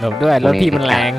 หลบด้วยรถพี่มันแรง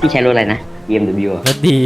พี่ใช้รถอะไรนะ BMW รถดี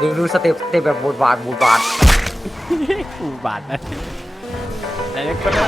ดูดูสเต็ปสเต็ปแบบบูดบาดบูดบาดอูบาทนะแต่เล็กก็ได้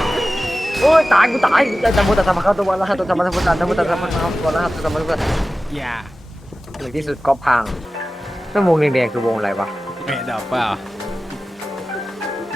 โอ้ยตายกูตายจะจะมุตตะมาเข้าตัวละตัวจะมาทำการจะมุตตะมาเข้าตัวละตัวจะมาตัวอย่าหรือที่สุดก็พังแล้ววงแดงๆคือวงอะไรวะไม่ดอกเปล่า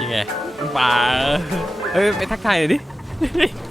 ยังไงป่าเฮ้ยไปทักทายหน่อยดิ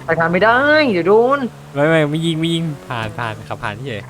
ไปทานไม่ได้เดี๋ยวโดนไม่ไม่ไม่ยิงไม่ยิงผ่านผ่านขับผ่านที่เฉย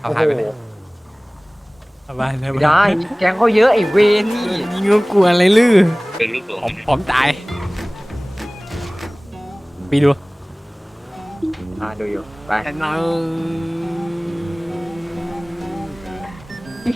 เอาผ่านไปเลยเอาผ่านเลยไม่ได้แกงเขาเยอะไอ้เวรนี่ยิงก็กลัวอะไรลือเป็นลูกหลผมผมตายไปดูอ่าดูอยู่ไปแต่น้อง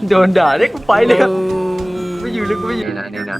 โดนด่าได้กูไปเลยไม่อยู่เลยกูไม่อยู่นะนี่นะ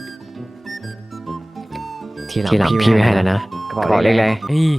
ทีหลังพี่ไม่ให้แล้วนะ กระบอกเลขอะไรเฮ้ย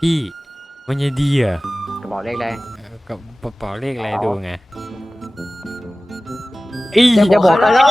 พี่มันยังดีอะกระบอกเลขอะไรเออกับกระเป๋าเลขอะไรดูไงอีจะบอกอะไรแล้ว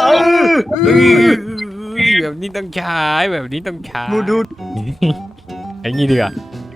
เฮ้ยแบบนี้ต้องใช้แบบนี้ต้องใช้ดูดูไอ้งี้ดีกว่า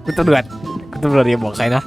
คุณตำรวจคุณตำรวจอย่าบอกใครนะ